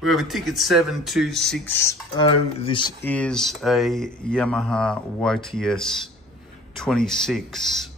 We have a ticket 7260. This is a Yamaha YTS 26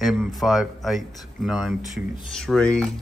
M58923.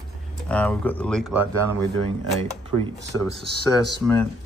Uh, we've got the leak light down and we're doing a pre-service assessment.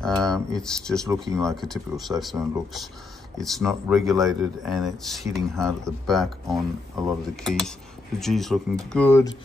Um, it's just looking like a typical assessment looks. It's not regulated and it's hitting hard at the back on a lot of the keys. The G's looking good.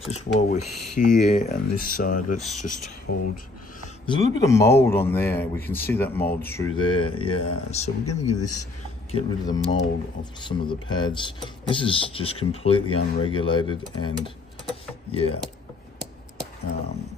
Just while we're here and this side, let's just hold. There's a little bit of mold on there. We can see that mold through there. Yeah, so we're gonna give this, get rid of the mold of some of the pads. This is just completely unregulated and yeah. Um,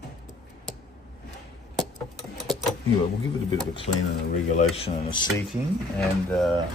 anyway, we'll give it a bit of a clean and a regulation and a seating and uh,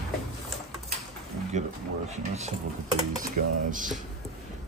get it working. Let's have a look at these guys.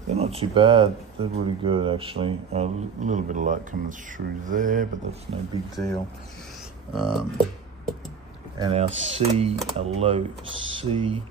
They're not too bad. They're really good, actually. A little bit of light coming through there, but that's no big deal. Um, and our C, a low C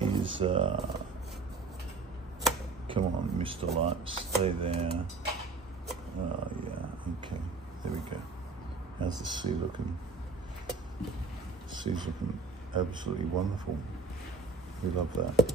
is, uh, come on, Mr. Light, stay there. Oh, yeah, okay, there we go. How's the C looking? C's looking absolutely wonderful. We love that.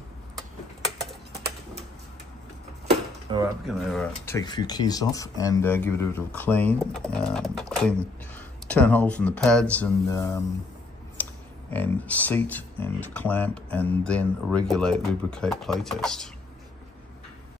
All right, I'm gonna uh, take a few keys off and uh, give it a little clean. Um, clean the tone holes in the pads and um, and seat and clamp and then regulate, lubricate, play test.